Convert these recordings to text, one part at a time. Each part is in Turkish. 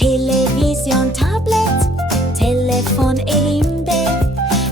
Televizyon, tablet, telefon elimde.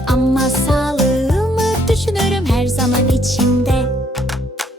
Ama sağlığımı düşünürüm her zaman içimde.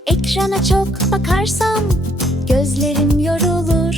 Ekrana çok bakarsam gözlerim yorulur.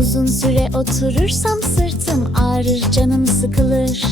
Uzun süre oturursam sırtım ağrır canım sıkılır.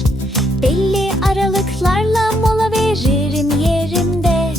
Belli aralıklarla mola veririm yerimde.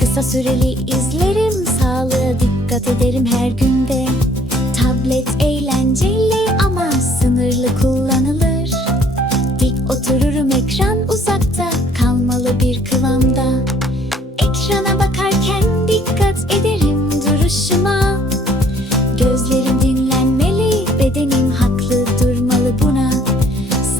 Kısa süreli izlerim sağlığa dikkat ederim her günde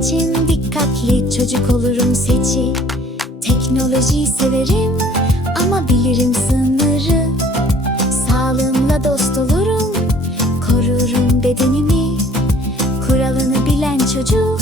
için dikkatli çocuk olurum seçi. Teknolojiyi severim ama bilirim sınırı. Sağlığımla dost olurum, korurum bedenimi. Kuralını bilen çocuk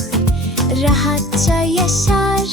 rahatça yaşar.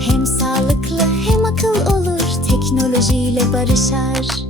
Hem sağlıklı hem akıl olur, teknolojiyle barışar